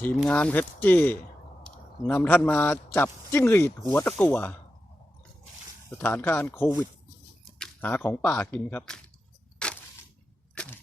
ทีมงานเพชรจี้นำท่านมาจับจิ้งหรีดหัวตะกัวสถานการณ์โควิด หาของป่ากินครับ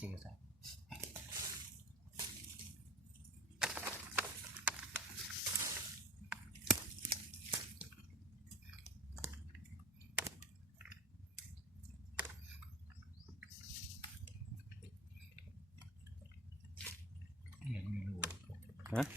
จืดใส่ยังไม่รู้ ฮะ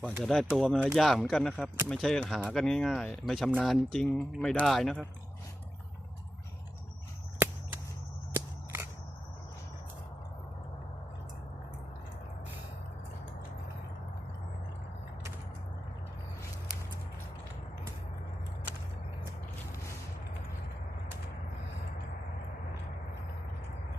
กว่าจะได้ตัวมันก็ยากเหมือนกันนะครับ ไม่ใช่หากันง่าย ๆ ไม่ชำนาญจริงไม่ได้นะครับ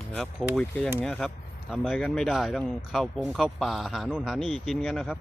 นะครับโควิดก็อย่างเงี้ยครับทำอะไรกันไม่ได้ต้องเข้าปงเข้าป่าหานู่นหานี่กินกันนะครับ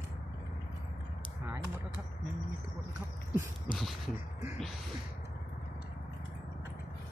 หายหมดแล้วครับไม่มีตัวแล้วครับ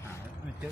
หายไม่เจอ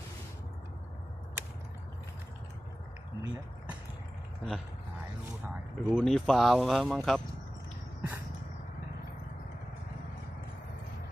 ตรงนี้แหละอะหายรู้หายรูนี้ฟาวครับมั้งครับ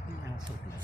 นี่น่าสุดเลย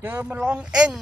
เจอมาลองเอ็ง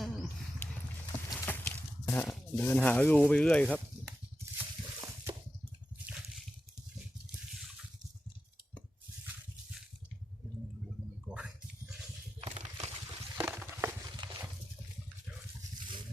เดินหารูไปเรื่อยครับ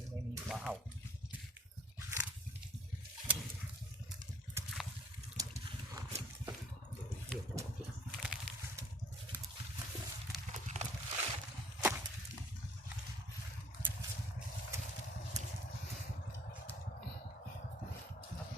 ไม่มีเปล่า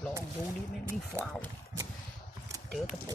ลองดูดิไม่มีฟาวเจอตะปู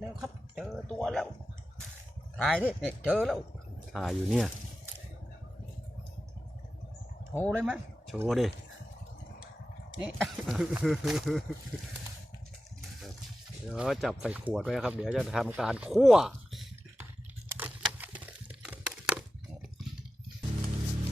แล้วครับ เจอตัวแล้วถ่ายดิเนี่ยเจอแล้วถ่ายอยู่เนี่ยโทรเลยไหมโชว์ดินี่เดี๋ยวจับใส่ขวดไว้ครับ เดี๋ยวจะทำการคั่ว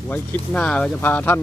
ไว้คลิปหน้าเราจะพาท่าน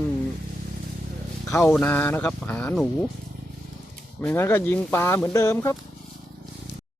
เข้านานะครับ หาหนู ไม่งั้นก็ยิงปลาเหมือนเดิมครับ